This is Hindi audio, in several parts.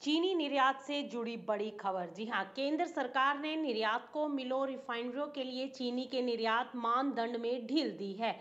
चीनी निर्यात से जुड़ी बड़ी खबर। जी हाँ, केंद्र सरकार ने निर्यात को मिलों रिफाइनरियों के लिए चीनी के निर्यात मानदंड में ढील दी है।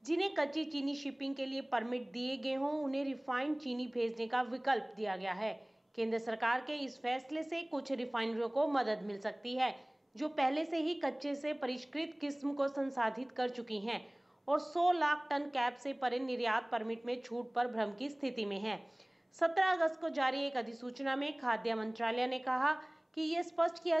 जिन्हें कच्ची चीनी शिपिंग के लिए परमिट दिए गए हों, उन्हें रिफाइंड चीनी भेजने का विकल्प दिया गया है। केंद्र सरकार के इस फैसले से कुछ रिफाइनरियों को मदद मिल सकती है, जो पहले से ही कच्चे से परिष्कृत किस्म को संसाधित कर चुकी हैं और 100 लाख टन कैप से परे निर्यात परमिट में छूट पर भ्रम की स्थिति में है। 17 अगस्त को जारी एक अधिसूचना में खाद्य मंत्रालय ने कहा कि यह स्पष्ट किया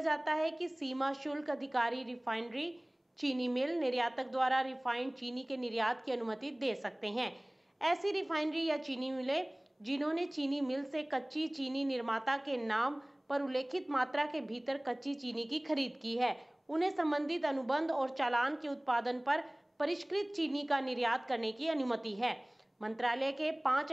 जाता है कि सीमा शुल्क अधिकारी रिफाइनरी चीनी मिल निर्यातक द्वारा रिफाइंड चीनी के निर्यात की अनुमति दे सकते हैं। ऐसी रिफाइनरी या चीनी मिलें जिन्होंने चीनी मिल से कच्ची चीनी निर्माता के नाम पर उल्लेखित मात्रा के भीतर कच्ची चीनी की खरीद की है। उन्हें संबंधित अनुबंध और चालान के उत्पादन पर परिष्कृत चीनी का निर्यात करने की अनुमति है। मंत्रालय के 5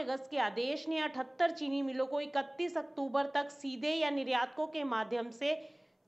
अगस्त के आदेश ने अठहत्तर चीनी मिलों को 31 अक्टूबर तक सीधे या निर्यातकों के माध्यम से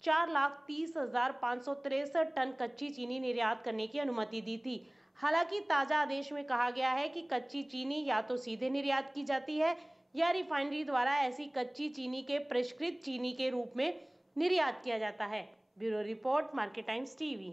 चार लाख तीस हज़ार पाँच सौ तिरसठ टन कच्ची चीनी निर्यात करने की अनुमति दी थी। हालाँकि ताज़ा आदेश में कहा गया है कि कच्ची चीनी या तो सीधे निर्यात की जाती है या रिफाइनरी द्वारा ऐसी कच्ची चीनी के परिष्कृत चीनी के रूप में निर्यात किया जाता है। Bureau report market times TV.